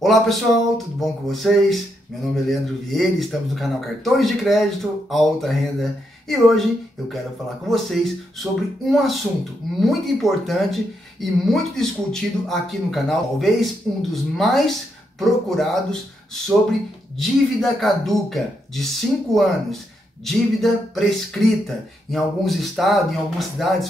Olá pessoal, tudo bom com vocês? Meu nome é Leandro Vieira, estamos no canal Cartões de Crédito Alta Renda e hoje eu quero falar com vocês sobre um assunto muito importante e muito discutido aqui no canal, talvez um dos mais procurados sobre dívida caduca de 5 anos, dívida prescrita. Em alguns estados, em algumas cidades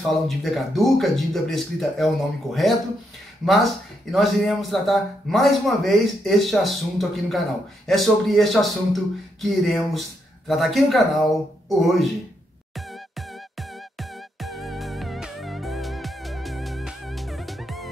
falam dívida caduca, dívida prescrita é o nome correto mas nós iremos tratar mais uma vez este assunto aqui no canal. É sobre este assunto que iremos tratar aqui no canal hoje.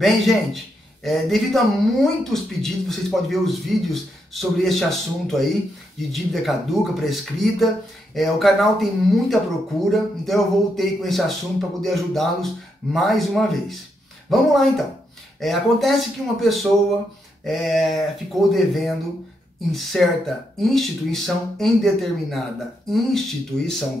Bem, gente, é, devido a muitos pedidos, vocês podem ver os vídeos sobre este assunto aí, de dívida caduca, prescrita. É, o canal tem muita procura, então eu voltei com esse assunto para poder ajudá-los mais uma vez. Vamos lá então. É, acontece que uma pessoa é, ficou devendo em certa instituição, em determinada instituição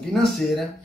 financeira,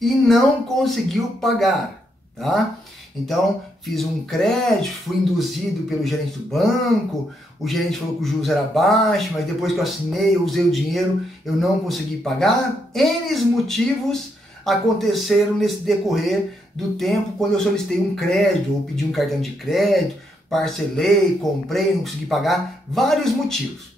e não conseguiu pagar, tá? Então, fiz um crédito, fui induzido pelo gerente do banco, o gerente falou que o juros era baixo, mas depois que eu assinei, eu usei o dinheiro, eu não consegui pagar. N motivos aconteceram nesse decorrer do tempo quando eu solicitei um crédito ou pedi um cartão de crédito, parcelei, comprei, não consegui pagar, vários motivos,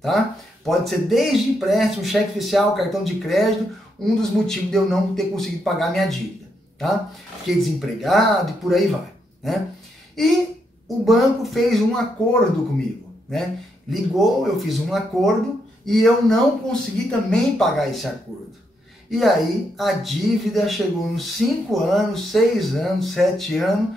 tá? Pode ser desde empréstimo, cheque especial, cartão de crédito, um dos motivos de eu não ter conseguido pagar minha dívida, tá? Fiquei desempregado e por aí vai, né? E o banco fez um acordo comigo, né? Ligou, eu fiz um acordo e eu não consegui também pagar esse acordo. E aí a dívida chegou nos 5 anos, 6 anos, 7 anos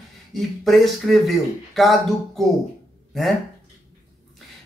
e prescreveu, caducou, né?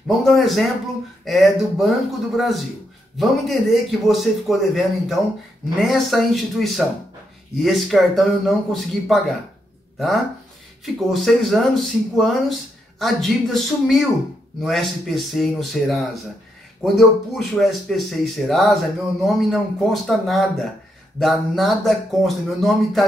Vamos dar um exemplo é, do Banco do Brasil. Vamos entender que você ficou devendo então nessa instituição e esse cartão eu não consegui pagar, tá? Ficou seis anos, cinco anos, a dívida sumiu no SPC e no Serasa. Quando eu puxo o SPC e Serasa, meu nome não consta nada. Da nada consta, meu nome está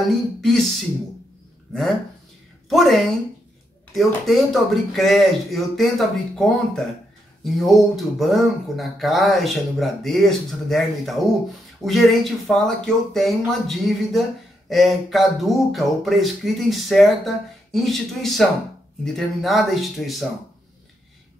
limpíssimo, né? Porém, eu tento abrir crédito, eu tento abrir conta em outro banco, na Caixa, no Bradesco, no Santander, no Itaú, o gerente fala que eu tenho uma dívida é, caduca ou prescrita em certa instituição, em determinada instituição.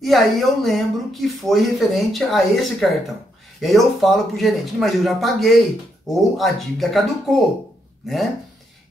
E aí eu lembro que foi referente a esse cartão. E aí eu falo para o gerente, mas eu já paguei, ou a dívida caducou, né?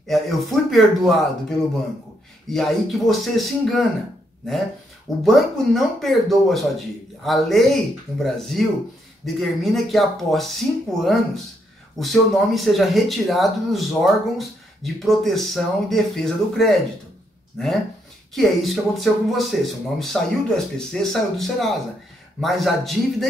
É, eu fui perdoado pelo banco. E aí que você se engana, né? O banco não perdoa a sua dívida. A lei no Brasil determina que após cinco anos o seu nome seja retirado dos órgãos de proteção e defesa do crédito, né? Que é isso que aconteceu com você. Seu nome saiu do SPC, saiu do Serasa, mas a dívida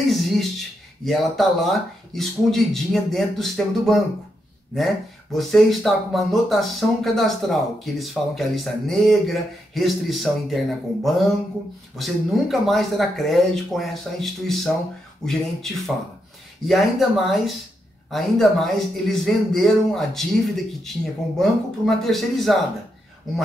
existe e ela está lá escondidinha dentro do sistema do banco. Né? Você está com uma notação cadastral, que eles falam que é a lista negra, restrição interna com o banco, você nunca mais terá crédito com essa instituição, o gerente te fala. E ainda mais, ainda mais, eles venderam a dívida que tinha com o banco para uma terceirizada uma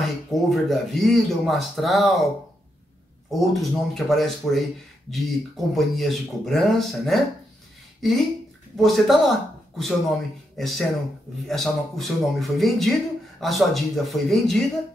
Recover da vida, uma Astral, outros nomes que aparecem por aí de companhias de cobrança, né? E você tá lá com o seu nome é sendo, essa, o seu nome foi vendido, a sua dívida foi vendida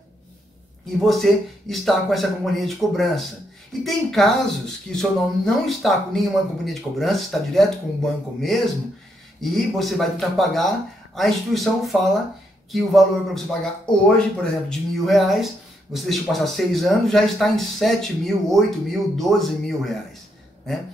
e você está com essa companhia de cobrança. E tem casos que o seu nome não está com nenhuma companhia de cobrança, está direto com o banco mesmo, e você vai tentar pagar, a instituição fala que o valor para você pagar hoje, por exemplo, de mil reais, você deixou passar seis anos, já está em sete mil, oito mil, doze mil reais, né?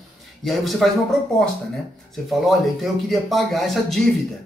E aí você faz uma proposta, né? Você fala, olha, então eu queria pagar essa dívida.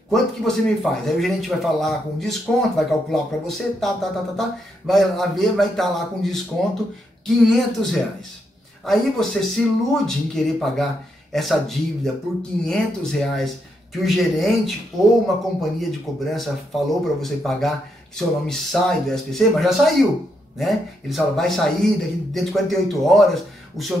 Quanto que você me faz? Aí o gerente vai falar com desconto, vai calcular para você, tá, tá, tá, tá, tá, vai lá ver, vai estar tá lá com desconto 500 reais. Aí você se ilude em querer pagar essa dívida por 500 reais que o gerente ou uma companhia de cobrança falou para você pagar que seu nome sai do SPC, mas já saiu, né? Eles falam, vai sair daqui, dentro de 48 horas, o seu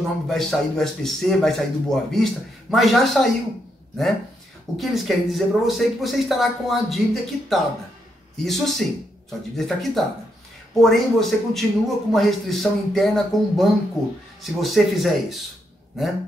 nome vai sair do SPC, vai sair do Boa Vista, mas já saiu, né? O que eles querem dizer para você é que você estará com a dívida quitada. Isso sim, sua dívida está quitada. porém você continua com uma restrição interna com o banco, se você fizer isso, né?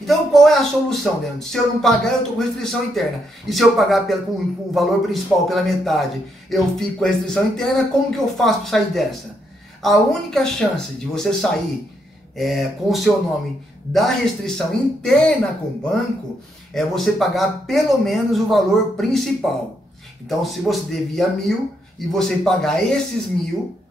Então, qual é a solução, Leandro? Se eu não pagar, eu estou com restrição interna. E se eu pagar com, com, o valor principal pela metade, eu fico com a restrição interna, como que eu faço para sair dessa? A única chance de você sair é, com o seu nome da restrição interna com o banco é você pagar pelo menos o valor principal. Então, se você devia mil e você pagar esses mil,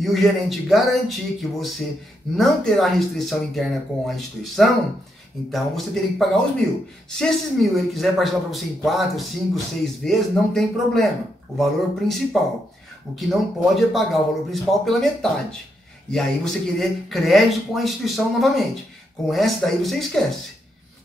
e o gerente garantir que você não terá restrição interna com a instituição, então você teria que pagar os mil. Se esses mil ele quiser parcelar para você em quatro, cinco, seis vezes, não tem problema. O valor principal. O que não pode é pagar o valor principal pela metade. E aí você querer crédito com a instituição novamente. Com essa daí você esquece.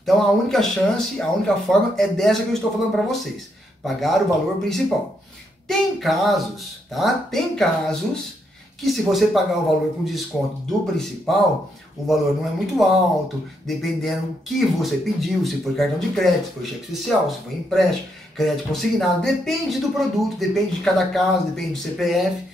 Então a única chance, a única forma é dessa que eu estou falando para vocês. Pagar o valor principal. Tem casos, tá? Tem casos que se você pagar o valor com desconto do principal, o valor não é muito alto, dependendo do que você pediu, se foi cartão de crédito, se foi cheque especial, se foi empréstimo, crédito consignado, depende do produto, depende de cada caso, depende do CPF,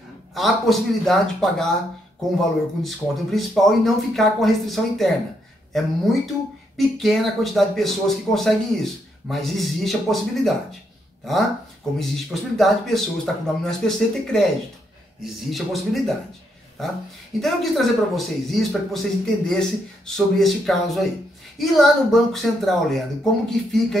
há possibilidade de pagar com o valor com desconto no principal e não ficar com a restrição interna. É muito pequena a quantidade de pessoas que conseguem isso, mas existe a possibilidade, tá? Como existe a possibilidade de pessoas estar com o nome no SPC ter crédito. Existe a possibilidade. Tá? Então eu quis trazer para vocês isso, para que vocês entendessem sobre esse caso aí. E lá no Banco Central, Leandro, como que fica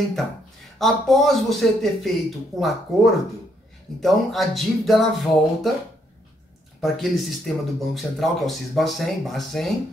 então? Após você ter feito o acordo, então a dívida ela volta para aquele sistema do Banco Central, que é o CISBACEN, Bacen,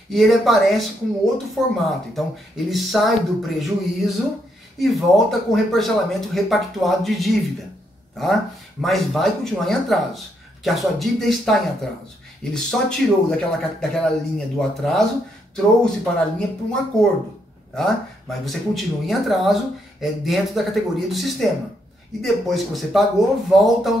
e ele aparece com outro formato. Então ele sai do prejuízo e volta com reparcelamento repactuado de dívida, tá? Mas vai continuar em atraso que a sua dívida está em atraso. Ele só tirou daquela, daquela linha do atraso, trouxe para a linha para um acordo. Tá? Mas você continua em atraso é, dentro da categoria do sistema. E depois que você pagou, volta ao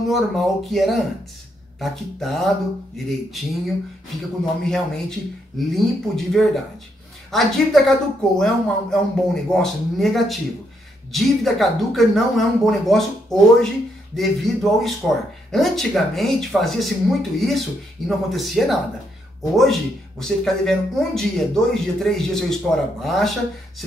normal que era antes. Está quitado direitinho, fica com o nome realmente limpo de verdade. A dívida caducou é, uma, é um bom negócio? Negativo. Dívida caduca não é um bom negócio hoje devido ao score. Antigamente fazia-se muito isso e não acontecia nada. Hoje, você ficar devendo um dia, dois dias, três dias, seu score abaixa. Se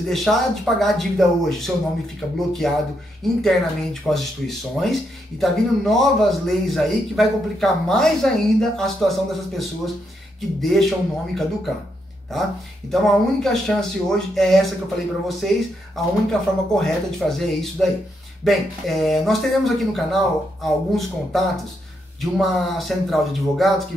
deixar de pagar a dívida hoje, seu nome fica bloqueado internamente com as instituições. E tá vindo novas leis aí que vai complicar mais ainda a situação dessas pessoas que deixam o nome caducar. Tá? Então a única chance hoje é essa que eu falei para vocês, a única forma correta de fazer é isso daí. Bem, é, nós teremos aqui no canal alguns contatos de uma central de advogados que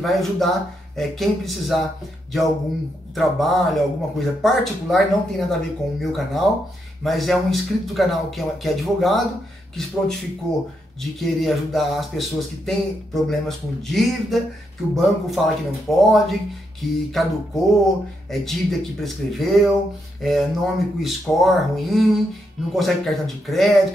vai ajudar é, quem precisar de algum trabalho, alguma coisa particular, não tem nada a ver com o meu canal, mas é um inscrito do canal que é, que é advogado, que se prontificou de querer ajudar as pessoas que têm problemas com dívida, que o banco fala que não pode, que caducou, é dívida que prescreveu, é nome com score ruim, não consegue cartão de crédito,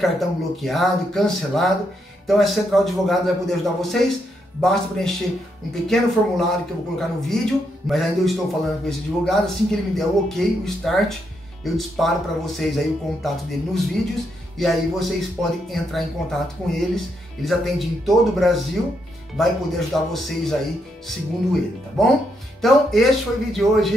cartão bloqueado, cancelado. Então essa central advogado vai poder ajudar vocês. Basta preencher um pequeno formulário que eu vou colocar no vídeo, mas ainda eu estou falando com esse advogado. Assim que ele me der o ok, o start, eu disparo para vocês aí o contato dele nos vídeos e aí vocês podem entrar em contato com eles. Eles atendem em todo o Brasil, vai poder ajudar vocês aí, segundo ele, tá bom? Então, este foi o vídeo de hoje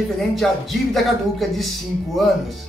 referente à dívida caduca de 5 anos.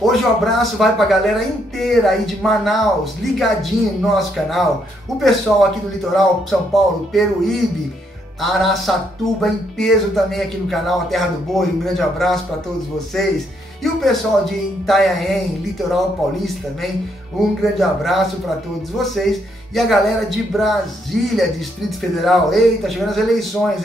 Hoje o um abraço vai para a galera inteira aí de Manaus, ligadinho no nosso canal. O pessoal aqui do litoral, São Paulo, Peruíbe, Araçatuba em peso também aqui no canal, a Terra do Boi. Um grande abraço para todos vocês. E o pessoal de Itanhaém, litoral paulista também, um grande abraço para todos vocês. E a galera de Brasília, Distrito Federal, eita, chegando as eleições,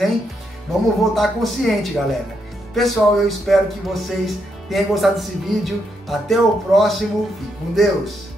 hein? Vamos votar consciente, galera. Pessoal, eu espero que vocês tenham gostado desse vídeo. Até o próximo. Fique com Deus.